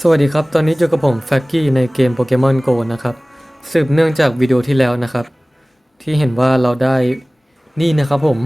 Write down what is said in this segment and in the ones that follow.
สวัสดีครับ ตอนนี้อยู่กับผมแฟกกี้ในเกมโปเกมอนโกนะครับ สืบเนื่องจากวิดีโอที่แล้วนะครับ ที่เห็นว่าเราได้นี่นะครับผม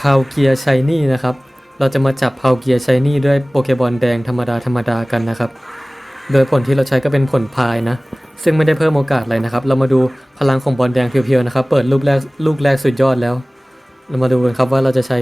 พาวเกียร์ชายนี่นะครับ เราจะมาจับพาวเกียร์ชายนี่ด้วยโปเกบอลแดงธรรมดาธรรมดากันนะครับ โดยผลที่เราใช้ก็เป็นผลพายนะ ซึ่งไม่ได้เพิ่มโอกาสอะไรนะครับ เรามาดูพลังของบอลแดงเพียวๆนะครับ เปิดลูกแรกลูกแรกสุดยอดแล้ว เรามาดูกันครับว่าเราจะใช้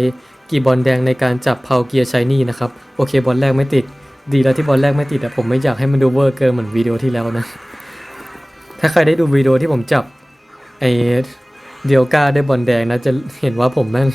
กี่บอลแดงในการจับพาวเกียร์ชายนี่นะครับ โอเคบอลแรกไม่ติด ดีแล้วที่บอลแรกไม่ติดอะผมไม่อยากให้มันดูเวอร์เกินเหมือนวิดีโอที่แล้วนะ ถ้าใครได้ดูวิดีโอที่ผมจับไอเดียวก้าได้บอลแดงนะจะเห็นว่าผมแม่ง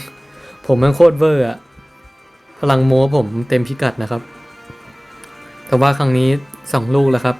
ผมแม่งโคตรเวอร์อะพลังโม้ผมเต็มพิกัดนะครับ แต่ว่าครั้งนี้สองลูกแล้วครับ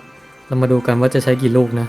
เรามาดูกันว่าจะใช้กี่ลูกนะ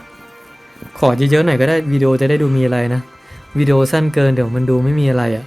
ขอเยอะๆหน่อยก็ได้วิดีโอจะได้ดูมีอะไรนะวิดีโอสั้นเกินเดี๋ยวมันดูไม่มีอะไรอะ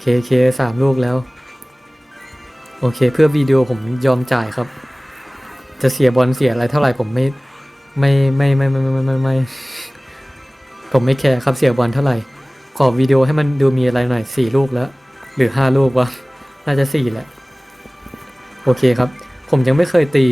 เคเคสามลูกแล้ว โอเค เพื่อวิดีโอผมยอมจ่ายครับ จะเสียบอลเสียอะไรเท่าไหร่ผมไม่ไม่ไม่ไม่ไม่ไม่ไม่ไม่ไม่ผมไม่แคร์ครับเสียบอลเท่าไหร่ ขอวิดีโอให้มันดูมีอะไรหน่อยสี่ลูกแล้ว หรือห้าลูกวะน่าจะสี่แหละ โอเคครับ ผมยังไม่เคยตี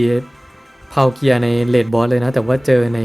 พาวเกียในเลดบอสเลยนะ แต่ว่าเจอใน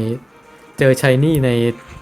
เจอชายนี่ใน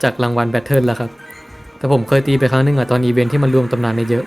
จากรางวัลแบทเทิลแล้วครับ แต่ผมเคยตีไปครั้งหนึงอะตอนอีเวนท์ที่มันรวมตำนานในเยอะ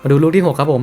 มาดูลูกที่หกครับผม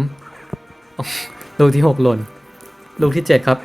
ลูกที่หกหล่น ลูกที่เจ็ดครับ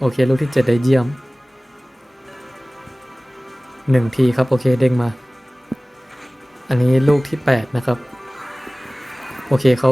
โอเค ลูกที่เจ็ดได้เยี่ยมหนึ่งทีครับ โอเคเด้งมา อันนี้ลูกที่แปดนะครับ โอเคเขา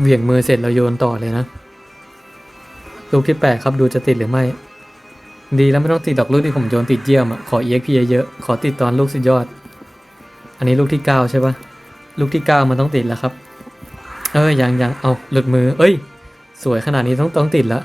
เหวี่ยงมือเสร็จเราโยนต่อเลยนะ ลูกที่แปดครับดูจะติดหรือไม่ ดีแล้วไม่ต้องติดดอกลูกที่ผมโยนติดเยี่ยมอะขอ EXP เยอะๆขอติดตอนลูกสุดยอด อันนี้ลูกที่เก้าใช่ปะลูกที่เก้ามันต้องติดแล้วครับ เอ้ยยังยังเอาหลุดมือ เอ้ย สวยขนาดนี้ต้องต้องติดละ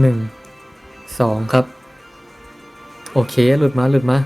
หนึ่งสองครับ โอเค หลุดมาหลุดมา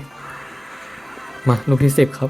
มาลูกที่สิบครับ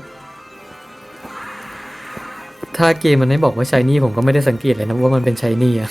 ถ้าเกมมันไม่บอกว่าชายนี่ผมก็ไม่ได้สังเกตเลยนะว่ามันเป็นชายนี่อะ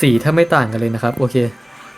สีถ้าไม่ต่างกันเลยนะครับ โอเค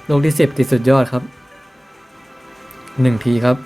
ลูกที่สิบติดสุดยอดครับหนึ่งทีครับ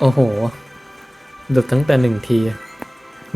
โอ้โหหลุดตั้งแต่หนึ่งที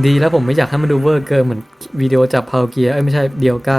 ดีแล้วผมไม่อยากให้มันดูเวอร์เกินเหมือนวิดีโอจับพาวเกียร์เอ้ยไม่ใช่เดียวก้า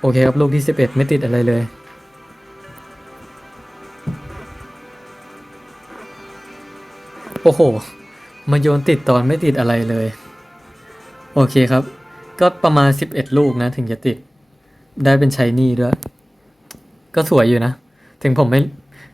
โอเคครับ ลูกที่ 11 ไม่ติดอะไรเลย โอ้โห มาโยนติดตอนไม่ติดอะไรเลย โอเคครับ ก็ประมาณ 11 ลูกนะ ถึงจะติด ได้เป็นชายนี่ด้วย ก็สวยอยู่นะ ถึงผมไม่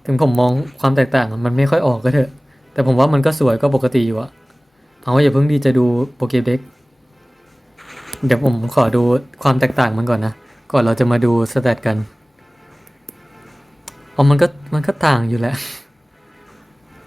ถึงผมมองความแตกต่างมันไม่ค่อยออกก็เถอะ แต่ผมว่ามันก็สวยก็ปกติอยู่อะ เอาอย่าเพิ่งดีจะดูโปเกเด็กเดี๋ยวผมขอดูความแตกต่างมันก่อนนะ ก่อนเราจะมาดูสแตทกันอ๋อมันก็มันก็ต่างอยู่แหละ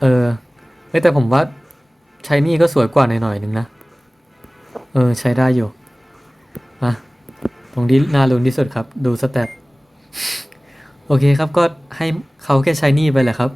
เออแต่ผมว่าใช้นี่ก็สวยกว่าหน่อยๆหนึ่งนะ เออ ใช้ได้อยู่มาตรงที่น่าลุ้นที่สุดครับ ดูสแตทโอเคครับก็ให้เขาแค่ใช้นี่ไปแหละครับ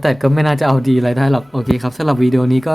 แตทก็ไม่น่าจะเอาดีอะไรได้หรอก โอเคครับสำหรับวิดีโอนี้ก็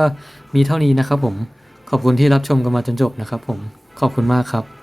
มีเท่านี้นะครับผม ขอบคุณที่รับชมกันมาจนจบนะครับผม ขอบคุณมากครับ